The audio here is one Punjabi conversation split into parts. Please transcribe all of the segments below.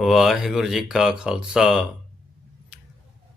ਵਾਹਿਗੁਰੂ ਜੀ ਕਾ ਖਾਲਸਾ।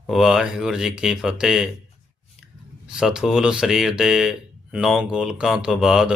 ਵਾਹਿਗੁਰੂ ਜੀ ਕੀ ਫਤਿਹ। ਸਥੂਲ ਸਰੀਰ ਦੇ ਨੌ ਗੋਲਕਾਂ ਤੋਂ ਬਾਅਦ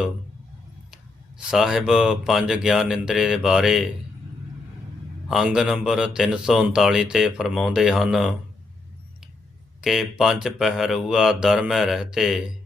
ਸਾਹਿਬ ਪੰਜ ਗਿਆਨ ਇੰਦਰੀ ਦੇ ਬਾਰੇ ਅੰਗ ਨੰਬਰ 339 ਤੇ ਫਰਮਾਉਂਦੇ ਹਨ ਕਿ ਪੰਜ ਪਹਿਰੂਆ ਧਰਮੈ ਰਹਤੇ,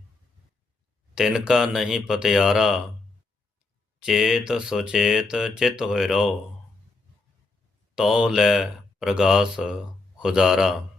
ਤਿਨ ਕਾ ਨਹੀਂ ਪਤਿਆਰਾ, ਚੇਤ ਸੁਚੇਤ ਚਿਤ ਹੋਏ ਰਹੋ। ਤੋ ਲੈ ਪ੍ਰਗਾਸ ਹੁਜ਼ਾਰਾ।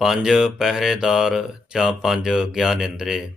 ਪੰਜ ਪਹਿਰੇਦਾਰ ਜਾਂ ਪੰਜ ਗਿਆਨ ਇੰਦਰੇ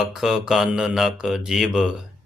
ਅੱਖ, ਕੰਨ, ਨੱਕ, ਜੀਭ,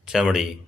ਚਮੜੀ।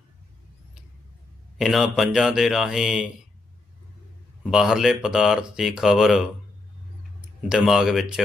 ਇਹਨਾਂ ਪੰਜਾਂ ਦੇ ਰਾਹੀਂ ਬਾਹਰਲੇ ਪਦਾਰਥ ਦੀ ਖਬਰ ਦਿਮਾਗ ਵਿੱਚ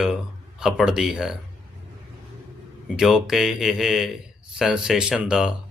ਅਪੜਦੀ ਹੈ, ਜੋ ਕਿ ਇਹ ਸੈਂਸੇਸ਼ਨ ਦਾ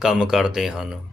ਕੰਮ ਕਰਦੇ ਹਨ।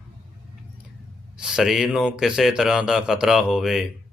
ਸਰੀਰ ਨੂੰ ਕਿਸੇ ਤਰ੍ਹਾਂ ਦਾ ਖਤਰਾ ਹੋਵੇ,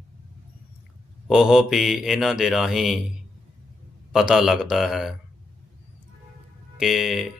ਉਹ ਵੀ ਇਹਨਾਂ ਦੇ ਰਾਹੀਂ ਪਤਾ ਲੱਗਦਾ ਹੈ ਕਿ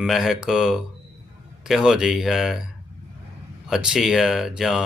ਮਹਿਕ ਕਿਹੋ ਜਿਹੀ ਹੈ, ਅੱਛੀ ਹੈ ਜਾਂ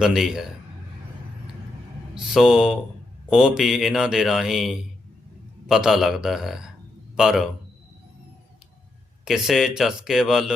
ਗੰਦੀ ਹੈ। ਸੋ ਉਹ ਵੀ ਇਹਨਾਂ ਦੇ ਰਾਹੀਂ ਪਤਾ ਲੱਗਦਾ ਹੈ, ਪਰ ਕਿਸੇ ਚਸਕੇ ਵੱਲ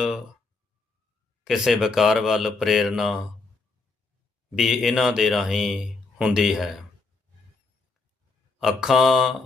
ਕਿਸੇ ਵਿਕਾਰ ਵੱਲ ਪ੍ਰੇਰਣਾ ਵੀ ਇਹਨਾਂ ਦੇ ਰਾਹੀਂ ਹੁੰਦੀ ਹੈ। ਅੱਖਾਂ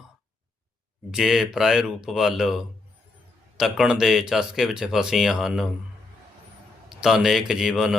ਜੇ ਪ੍ਰਾਇ ਰੂਪ ਵੱਲ ਤੱਕਣ ਦੇ ਚਸਕੇ ਵਿੱਚ ਫਸੀਆਂ ਹਨ, ਤਾਂ ਨੇਕ ਜੀਵਨ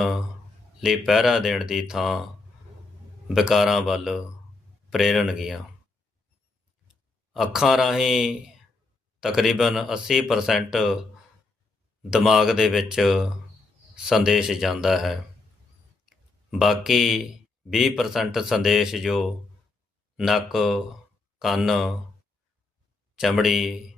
ਲਈ ਪਹਿਰਾ ਦੇਣ ਦੀ ਥਾਂ ਵਿਕਾਰਾਂ ਵੱਲ ਪ੍ਰੇਰਣਗੀਆਂ। ਅੱਖਾਂ ਰਾਹੀਂ ਤਕਰੀਬਨ 80% ਦਿਮਾਗ ਦੇ ਵਿੱਚ ਸੰਦੇਸ਼ ਜਾਂਦਾ ਹੈ। ਬਾਕੀ 20% ਸੰਦੇਸ਼ ਜੋ ਨੱਕ, ਕੰਨ, ਚਮੜੀ,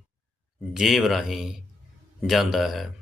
ਜੀਭ ਰਾਹੀਂ ਜਾਂਦਾ ਹੈ,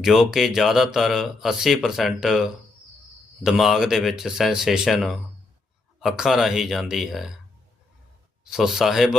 ਜੋ ਕਿ ਜ਼ਿਆਦਾਤਰ 80% ਦਿਮਾਗ ਦੇ ਵਿੱਚ ਸੈਂਸੇਸ਼ਨ ਅੱਖਾਂ ਰਾਹੀਂ ਜਾਂਦੀ ਹੈ। ਸੋ ਸਾਹਿਬ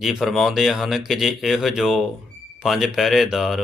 ਜੀ ਫਰਮਾਉਂਦੇ ਹਨ ਕਿ ਜੇ ਇਹੋ ਜੋ ਪੰਜ ਪਹਿਰੇਦਾਰ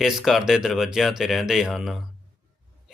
ਇਸ ਘਰ ਦੇ ਦਰਵਾਜ਼ਿਆਂ ਤੇ ਰਹਿੰਦੇ ਹਨ।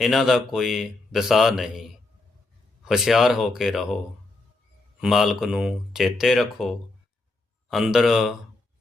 ਇਹਨਾਂ ਦਾ ਕੋਈ ਵਿਸਾਰ ਨਹੀਂ। ਹੁਸ਼ਿਆਰ ਹੋ ਕੇ ਰਹੋ। ਮਾਲਕ ਨੂੰ ਚੇਤੇ ਰੱਖੋ। ਅੰਦਰ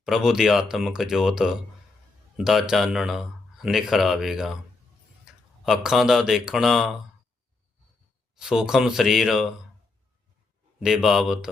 ਪ੍ਰਭੂ ਦੀ ਆਤਮਿਕ ਜੋਤ ਦਾ ਚਾਨਣ ਨਿਖਰ ਆਵੇਗਾ। ਅੱਖਾਂ ਦਾ ਦੇਖਣਾ ਸੂਖਮ ਸਰੀਰ ਦੇ ਬਾਬਤ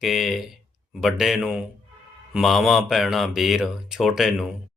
ਕਿ ਵੱਡੇ ਨੂੰ, ਮਾਵਾਂ, ਭੈਣਾਂ, ਵੀਰ, ਛੋਟੇ ਨੂੰ